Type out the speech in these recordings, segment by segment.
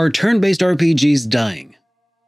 Are turn based RPGs dying?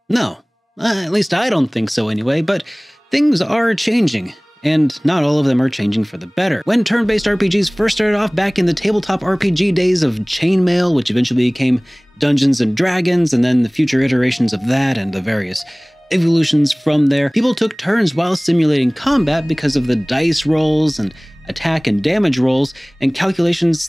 No, uh, at least I don't think so anyway, but things are changing. And not all of them are changing for the better. When turn based RPGs first started off back in the tabletop RPG days of Chainmail, which eventually became Dungeons and Dragons, and then the future iterations of that and the various evolutions from there, people took turns while simulating combat because of the dice rolls and attack and damage rolls and calculations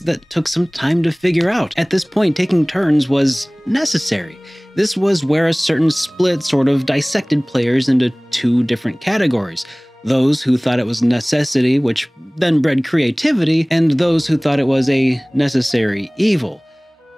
that took some time to figure out. At this point, taking turns was necessary. This was where a certain split sort of dissected players into two different categories. Those who thought it was necessity, which then bred creativity, and those who thought it was a necessary evil.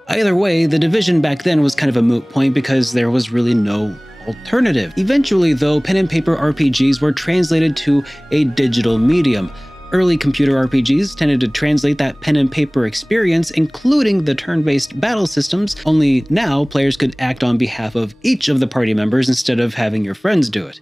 Either way, the division back then was kind of a moot point because there was really no alternative. Eventually, though, pen and paper RPGs were translated to a digital medium. Early computer RPGs tended to translate that pen and paper experience, including the turn based battle systems, only now players could act on behalf of each of the party members instead of having your friends do it.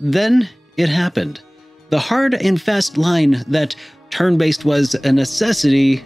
Then it happened. The hard and fast line that turn based was a necessity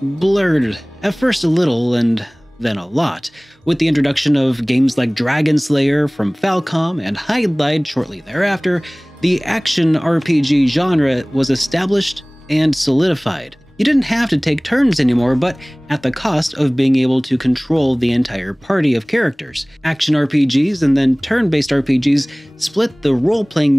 blurred, at first a little and then a lot, with the introduction of games like Dragon Slayer from Falcom and Hydlide shortly thereafter, the action RPG genre was established and solidified. You didn't have to take turns anymore, but at the cost of being able to control the entire party of characters. Action RPGs and then turn based RPGs split the role playing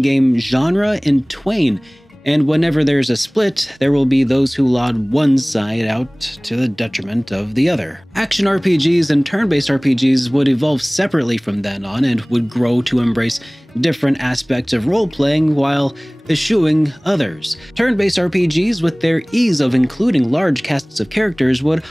game genre in twain and whenever there's a split, there will be those who laud one side out to the detriment of the other. Action RPGs and turn based RPGs would evolve separately from then on and would grow to embrace different aspects of role playing while eschewing others. Turn based RPGs, with their ease of including large casts of characters, would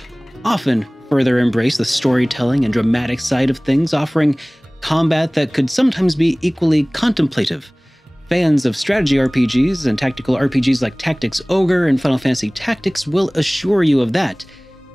often further embrace the storytelling and dramatic side of things, offering combat that could sometimes be equally contemplative. Fans of strategy RPGs and tactical RPGs like Tactics Ogre and Final Fantasy Tactics will assure you of that.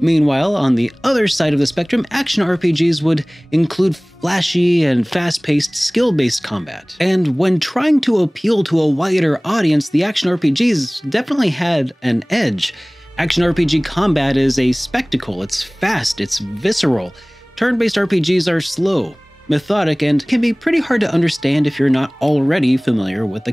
Meanwhile, on the other side of the spectrum, action RPGs would include flashy and fast paced skill based combat. And when trying to appeal to a wider audience, the action RPGs definitely had an edge. Action RPG combat is a spectacle, it's fast, it's visceral. Turn based RPGs are slow, methodic, and can be pretty hard to understand if you're not already familiar with the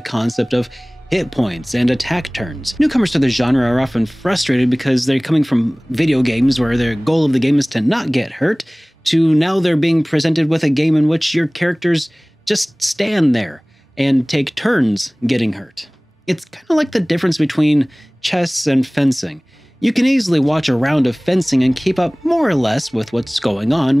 concept of hit points and attack turns. Newcomers to the genre are often frustrated because they're coming from video games where their goal of the game is to not get hurt, to now they're being presented with a game in which your characters just stand there and take turns getting hurt. It's kind of like the difference between chess and fencing. You can easily watch a round of fencing and keep up more or less with what's going on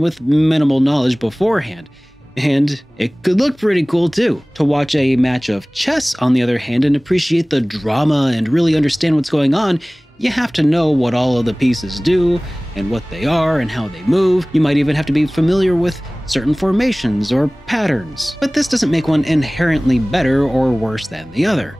with minimal knowledge beforehand. And it could look pretty cool too. To watch a match of chess, on the other hand, and appreciate the drama and really understand what's going on, you have to know what all of the pieces do and what they are and how they move. You might even have to be familiar with certain formations or patterns. But this doesn't make one inherently better or worse than the other.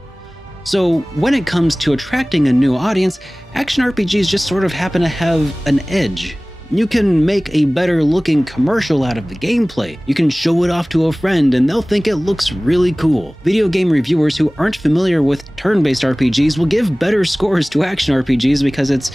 So, when it comes to attracting a new audience, action RPGs just sort of happen to have an edge. You can make a better looking commercial out of the gameplay. You can show it off to a friend and they'll think it looks really cool. Video game reviewers who aren't familiar with turn based RPGs will give better scores to action RPGs because it's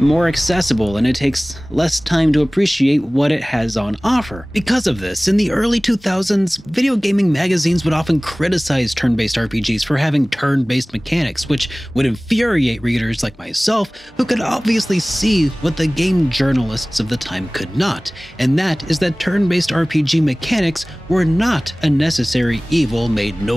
more accessible and it takes less time to appreciate what it has on offer. Because of this, in the early 2000s, video gaming magazines would often criticize turn based RPGs for having turn based mechanics, which would infuriate readers like myself who could obviously see what the game journalists of the time could not, and that is that turn based RPG mechanics were not a necessary evil made no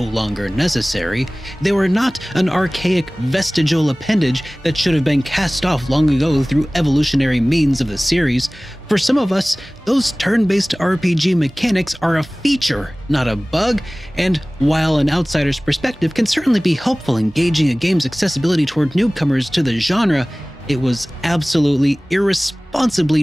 longer necessary. They were not an archaic vestigial appendage that should have been cast off long ago through evolutionary means of the series, for some of us, those turn based RPG mechanics are a feature, not a bug, and while an outsider's perspective can certainly be helpful in gauging a game's accessibility toward newcomers to the genre, it was absolutely irresponsibly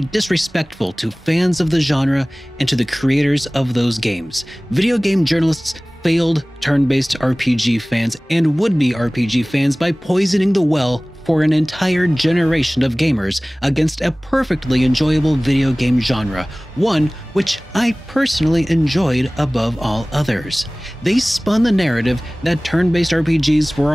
disrespectful to fans of the genre and to the creators of those games. Video game journalists failed turn based RPG fans and would be RPG fans by poisoning the well for an entire generation of gamers against a perfectly enjoyable video game genre, one which I personally enjoyed above all others. They spun the narrative that turn based RPGs were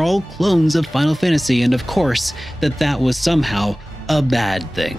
all clones of Final Fantasy, and of course, that that was somehow a bad thing.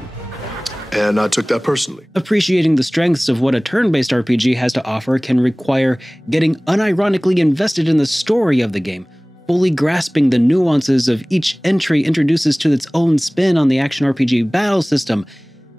and I took that personally. Appreciating the strengths of what a turn based RPG has to offer can require getting unironically invested in the story of the game, fully grasping the nuances of each entry introduces to its own spin on the action RPG battle system.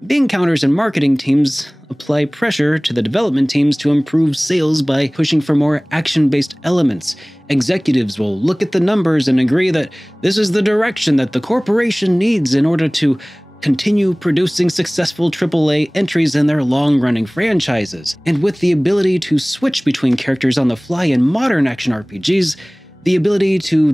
Being counters and marketing teams apply pressure to the development teams to improve sales by pushing for more action based elements. Executives will look at the numbers and agree that this is the direction that the corporation needs in order to continue producing successful AAA entries in their long running franchises. And with the ability to switch between characters on the fly in modern action RPGs, the ability to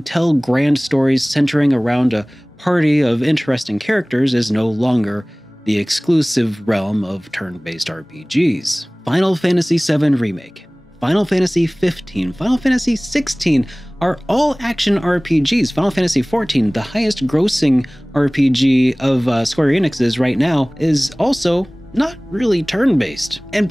tell grand stories centering around a party of interesting characters is no longer the exclusive realm of turn based RPGs. Final Fantasy VII Remake, Final Fantasy XV, Final Fantasy XVI are all action RPGs. Final Fantasy XIV, the highest grossing RPG of uh, Square Enix's right now, is also not really turn based. And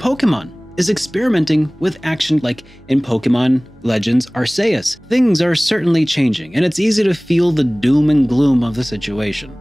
Pokemon is experimenting with action like in Pokemon Legends Arceus. Things are certainly changing, and it's easy to feel the doom and gloom of the situation.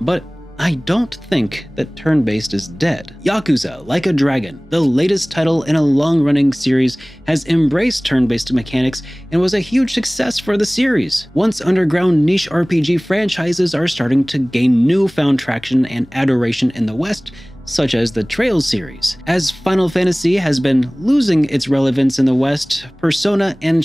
But I don't think that turn based is dead. Yakuza Like a Dragon, the latest title in a long running series, has embraced turn based mechanics and was a huge success for the series. Once underground niche RPG franchises are starting to gain newfound traction and adoration in the West, such as the Trails series. As Final Fantasy has been losing its relevance in the West, Persona and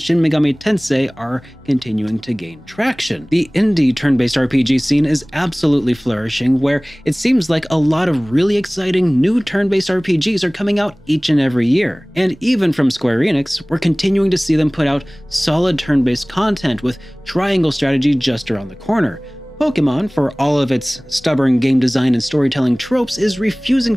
Shin Megami Tensei are continuing to gain traction. The indie turn-based RPG scene is absolutely flourishing, where it seems like a lot of really exciting new turn-based RPGs are coming out each and every year. And even from Square Enix, we're continuing to see them put out solid turn-based content with triangle strategy just around the corner. Pokemon, for all of its stubborn game design and storytelling tropes, is refusing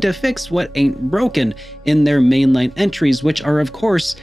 to fix what ain't broken in their mainline entries, which are, of course,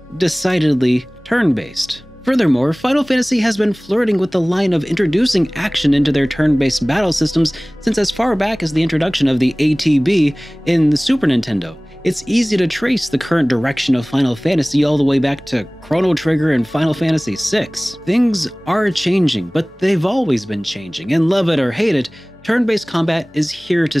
decidedly turn based. Furthermore, Final Fantasy has been flirting with the line of introducing action into their turn based battle systems since as far back as the introduction of the ATB in the Super Nintendo it's easy to trace the current direction of Final Fantasy all the way back to Chrono Trigger and Final Fantasy VI. Things are changing, but they've always been changing, and love it or hate it, turn based combat is here to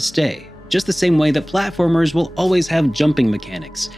stay, just the same way that platformers will always have jumping mechanics.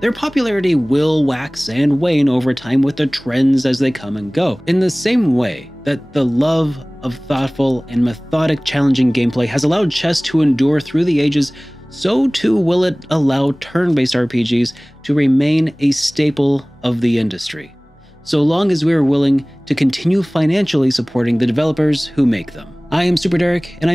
Their popularity will wax and wane over time with the trends as they come and go, in the same way that the love of thoughtful and methodic challenging gameplay has allowed chess to endure through the ages so too will it allow turn based RPGs to remain a staple of the industry, so long as we are willing to continue financially supporting the developers who make them. I am Super Derek, and I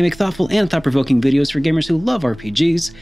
make thoughtful and thought provoking videos for gamers who love RPGs,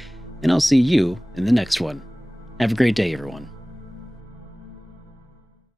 and I'll see you in the next one. Have a great day, everyone.